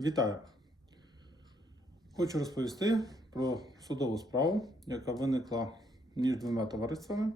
Вітаю! Хочу розповісти про судову справу, яка виникла між двома товариствами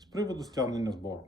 з приводу стягнення збору.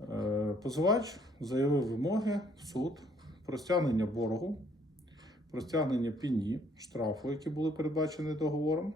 Е, Позивач заявив вимоги в суд про стягнення боргу, про стягнення пені, штрафу, які були передбачені договором,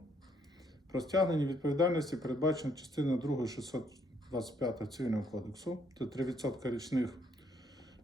про стягнення відповідальності, передбачено частиною 2 625 Цивільного кодексу, це 3% річних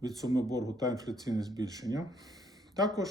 від суми боргу та інфляційне збільшення. Також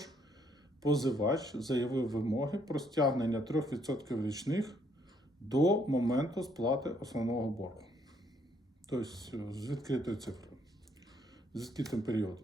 позивач заявив вимоги про стягнення 3% річних до моменту сплати основного боргу. Тобто з відкритою цифрою, з відкритим періодом.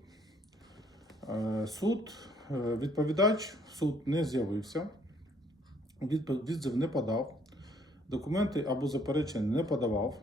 Е, Суд, е, відповідач суд не з'явився, відзив не подав, документи або заперечення не подавав,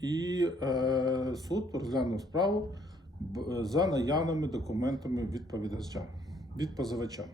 і е, суд розглянув справу за наявними документами від позивача.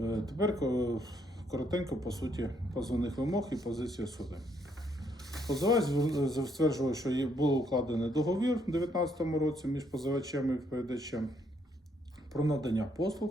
Е, Тепер коротенько по суті позовних вимог і позиція суду. Позивач стверджував, що було укладений договір у 2019 році між позивачем і відповідачем про надання послуг.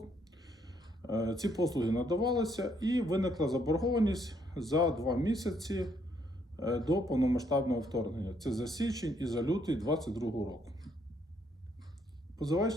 Е, Ці послуги надавалися і виникла заборгованість за два місяці е, до повномасштабного вторгнення. Це за січень і за лютий 2022 року. Позивач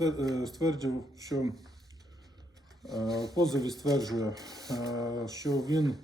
е, стверджував, що е, позові стверджує, е, що він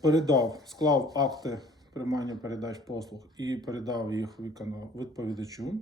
передав, склав акти приймання передач послуг і передав їх виконав відповідачу,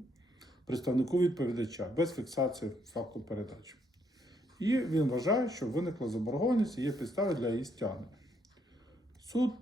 представнику відповідача без фіксації факту передачі. І він вважає, що виникла заборгованість і є підстави для її стягнення. Суд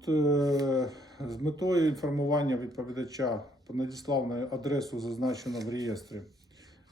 з метою інформування відповідача надіслав на адресу, зазначену в реєстрі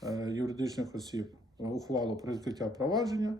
е, юридичних осіб, е, ухвалу про відкриття провадження,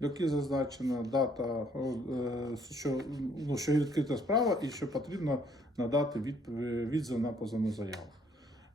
в якій зазначена дата, е, що, ну, що відкрита справа і що потрібно надати відпов- відзив на позовну заяву.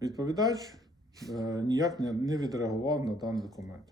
Відповідач е, ніяк не, відреагував на даний документ.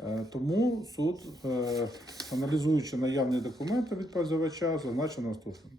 Е, Тому суд, е, аналізуючи наявні документи від позивача, зазначив наступне.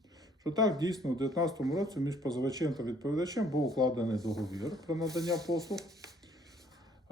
Що так, дійсно, у 2019 році між позивачем та відповідачем був укладений договір про надання послуг.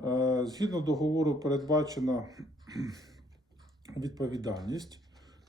Е, Згідно договору передбачена відповідальність.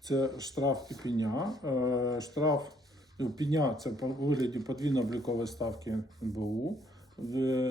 Це штраф і пеня. Е, Штраф ну, пеня це по вигляді подвійної облікової ставки НБУ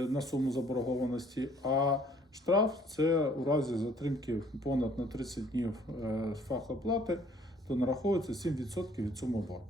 на суму заборгованості, а штраф це у разі затримки понад на 30 днів е, з факту оплати, то нараховується 7% від суми боргу.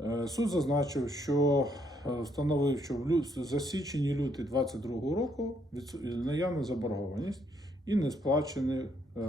Е, Суд зазначив, що е, встановив, що в засічені за січень і лютий 2022 року наявна заборгованість і не сплачені е,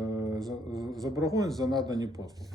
заборгованість за надані послуги.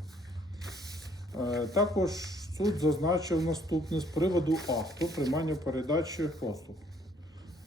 Також суд зазначив наступне з приводу акту приймання передачі послуг.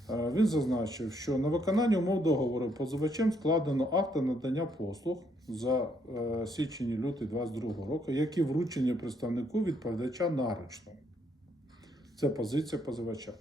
Е, Він зазначив, що на виконання умов договору позивачем складено акти надання послуг за е, січень лютий 2022 року, які вручені представнику відповідача наручно. Це позиція позивача.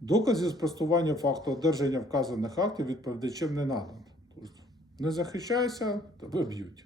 Доказів спростування факту одержання вказаних актів відповідачем не надано. Тобто не захищайся, тебе б'ють.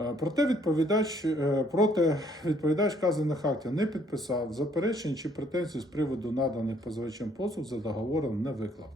Е, Проте відповідач, е, проти відповідач вказаних актів не підписав, заперечень чи претензій з приводу наданих позивачем послуг за договором не виклав.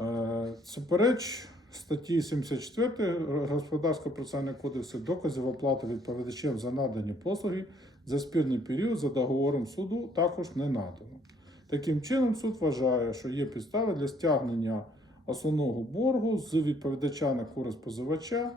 Е, Супереч статті 74 Господарського процесуального кодексу доказів оплати відповідачем за надані послуги за спірний період за договором суду також не надано. Таким чином, суд вважає, що є підстави для стягнення основного боргу з відповідача на користь позивача,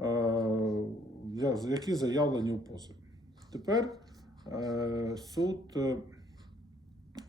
е, які заявлені у позові. Тепер е, суд е,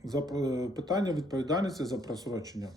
за питання відповідальності за просрочення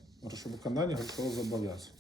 виконання грошового зобов'язання.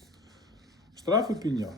Штраф і.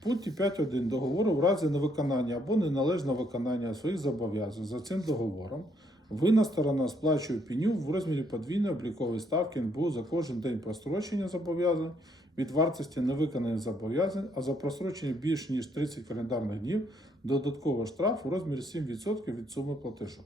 В пункті 5.1 договору в разі невиконання або неналежного виконання своїх зобов'язань за цим договором винна сторона сплачує пеню в розмірі подвійної облікової ставки НБУ за кожен день прострочення зобов'язань від вартості невиконаних зобов'язань, а за прострочення більш ніж 30 календарних днів додатково штраф у розмірі 7% від суми платежу.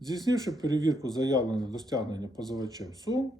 Здійснивши перевірку заявленого до стягнення позивачем сум,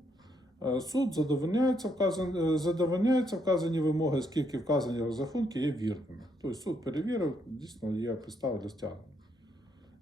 е, суд задовольняється, вказан, е, задовольняється вказані вимоги, оскільки вказані розрахунки є вірними. Тобто суд перевірив, дійсно є підстави для стягнення.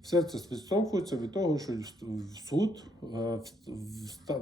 Все це відштовхується від того, що в суд е,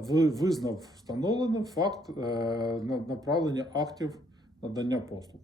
визнав встановленим факт е, направлення актів надання послуг,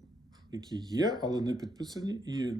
які є, але не підписані, і,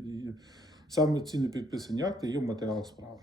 саме ці непідписані акти є в матеріалах справи.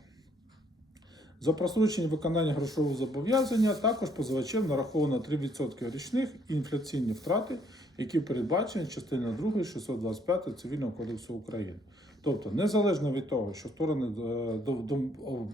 За просрочення виконання грошового зобов'язання також позивачем нараховано 3% річних і інфляційні втрати, які передбачені частиною 2 625 Цивільного кодексу України. Тобто, незалежно від того, що сторони е,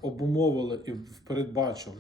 обумовили і передбачили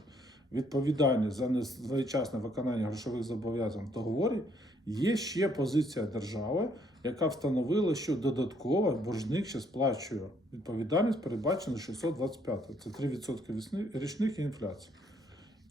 відповідальність за несвоєчасне виконання грошових зобов'язань в договорі, є ще позиція держави, яка встановила, що додатково боржник ще сплачує відповідальність, передбачену 625. Це 3% вісни- річних і інфляції.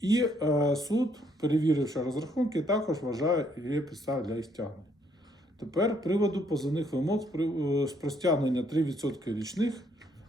І е, суд, перевіривши розрахунки, також вважає є підстав для їх стягнення. Тепер приводу позовних вимог е, з простягнення 3% річних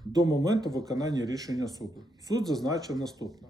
до моменту виконання рішення суду. Суд зазначив наступне.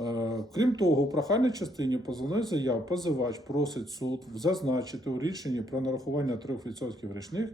Е, Крім того, у прохальній частині позовної заяви позивач просить суд зазначити у рішенні про нарахування 3% річних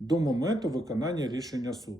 до моменту виконання рішення суду.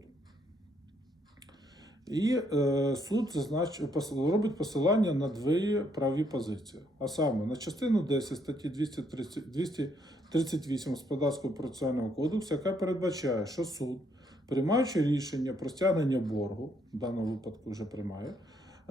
І е, суд зазнач... робить посилання на дві праві позиції, а саме на частину 10 статті 230... 238 Господарського процесуального кодексу, яка передбачає, що суд, приймаючи рішення про стягнення боргу, в даному випадку вже приймає,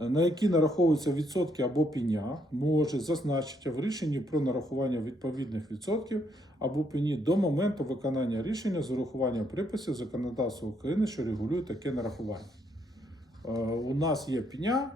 е, на які нараховуються відсотки або пеня, може зазначити в рішенні про нарахування відповідних відсотків або пені до моменту виконання рішення з урахуванням приписів законодавства України, що регулює таке нарахування. Е, У нас є пеня,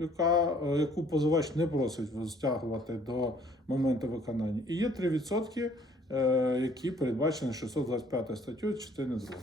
яка, е, яку позивач не просить стягувати до моменту виконання, і є 3%, е, які передбачені 625 статтю частини 2.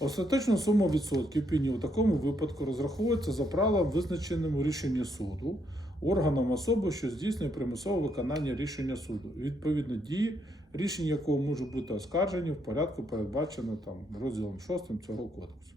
Остаточна сума відсотків пені у такому випадку розраховується за правилом, визначеним у рішенні суду, органом особи, що здійснює примусове виконання рішення суду. Відповідно дії, рішення якого можуть бути оскаржені в порядку, передбачено там розділом 6 цього кодексу.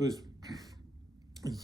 Тобто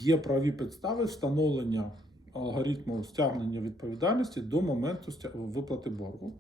є праві підстави встановлення алгоритму стягнення відповідальності до моменту виплати боргу.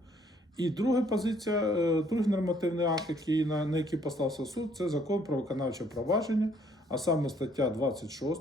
І друга позиція, е, другий нормативний акт, який, на, на який послався суд, це закон про виконавче провадження, а саме стаття 26,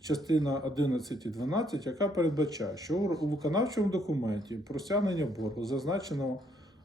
частина 11 і 12, яка передбачає, що у виконавчому документі про стягнення боргу зазначено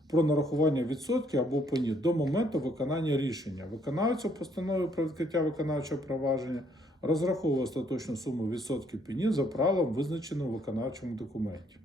про нарахування відсотків або пені до моменту виконання рішення. Виконавець у постанові про відкриття виконавчого провадження розраховує остаточну суму відсотків пені за правилом, визначеним у виконавчому документі.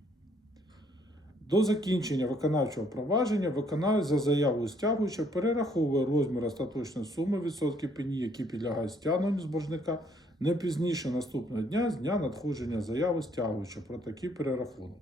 До закінчення виконавчого провадження виконавець за заявою стягуюча перераховує розмір остаточної суми відсотків пені, які підлягають стягненню з боржника не пізніше наступного дня з дня надходження заяви стягуюча про такий перерахунок,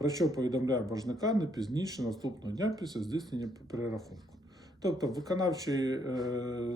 про що повідомляє боржника не пізніше наступного дня після здійснення перерахунку. Тобто, виконавчий е,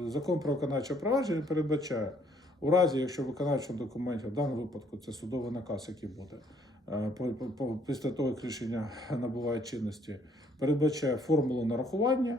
закон про виконавче провадження передбачає, у разі, якщо в виконавчому документі, в даному випадку це судовий наказ, який буде, е, після того, як рішення набуває чинності, передбачає формулу нарахування,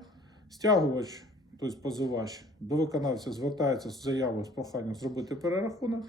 стягувач, тобто позивач, до виконавця звертається з заявою з проханням зробити перерахунок,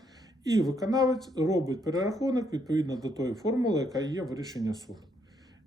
і виконавець робить перерахунок відповідно до тої формули, яка є в рішенні суду.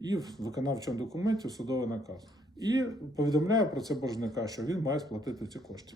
І в виконавчому документі судовий наказ. І повідомляє про це боржника, що він має сплатити ці кошти.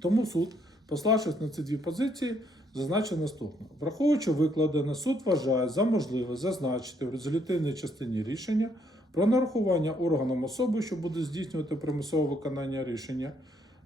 Тому суд, пославшись на ці дві позиції, зазначив наступне: враховуючи викладене, суд вважає за можливе зазначити в резолютивній частині рішення про нарахування органом особи, що буде здійснювати примусове виконання рішення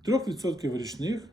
3% річних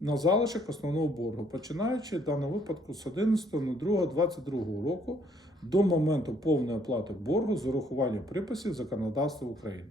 на залишок основного боргу, починаючи в даному випадку з 11.02.22 року до моменту повної оплати боргу з урахуванням приписів законодавства України.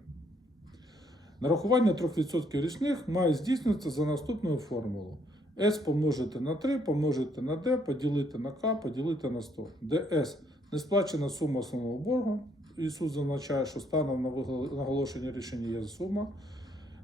Нарахування 3% річних має здійснюватися за наступною формулою. S помножити на 3, помножити на D, поділити на К, поділити на 100. де S – несплачена сума основного боргу. І суд зазначає, що станом на наголошення рішення є сума.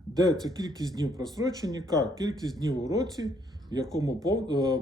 D – це кількість днів просрочені, К – кількість днів у році, в якому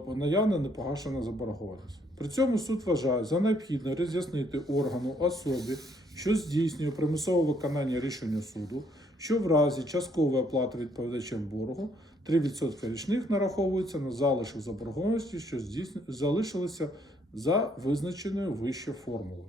е, наявна непогашена заборгованість. При цьому суд вважає за необхідне роз'яснити органу особі, що здійснює примусове виконання рішення суду, що в разі часткової оплати відповідачем боргу 3% річних нараховується на залишок заборгованості, що здійсню... залишилися за визначеною вище формулою.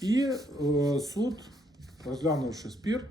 І е, суд, розглянувши спір,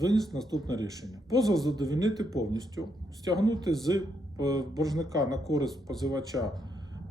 виніс наступне рішення: позов задовільнити повністю, стягнути з е, боржника на користь позивача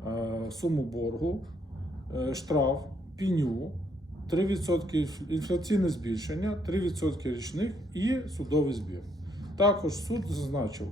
е, суму боргу, е, штраф, піню, 3% інфляційне збільшення, 3% річних і судовий збір. Також суд зазначив,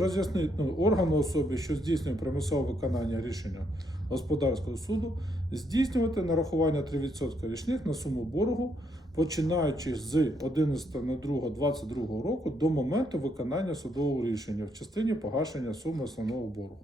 роз'яснити ну, органу особі, що здійснює примусове виконання рішення господарського суду, здійснювати нарахування 3% річних на суму боргу, починаючи з 11.02.22 року до моменту виконання судового рішення в частині погашення суми основного боргу.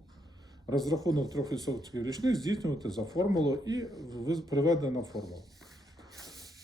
Розрахунок 3% річних здійснювати за формулою і приведена формула.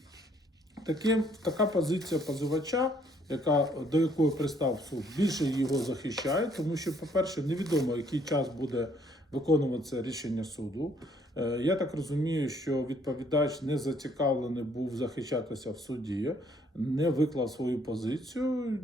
Таким, така позиція позивача, яка, до якої пристав суд, більше його захищає, тому що, по-перше, невідомо, який час буде виконуватися рішення суду. Е, Я так розумію, що відповідач не зацікавлений був захищатися в суді, не виклав свою позицію,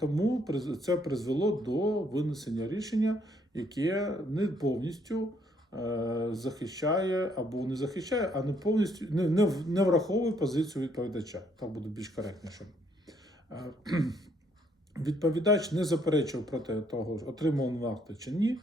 тому це призвело до винесення рішення, яке не повністю е, захищає або не захищає, а не повністю не, не, враховує позицію відповідача. Так буде більш коректніше. Е, Відповідач не заперечував проти того, отримав акти чи ні.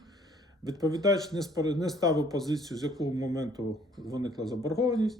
Відповідач не, ставив позицію, з якого моменту виникла заборгованість.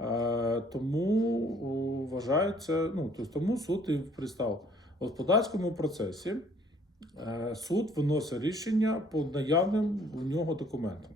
Е, Тому вважається, ну, тому суд і пристав в господарському процесі. е, Суд виносить рішення по наявним у нього документам.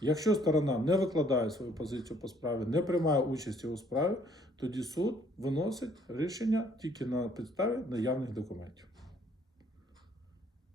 Якщо сторона не викладає свою позицію по справі, не приймає участі у справі, тоді суд виносить рішення тільки на підставі наявних документів.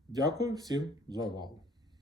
Дякую всім за увагу.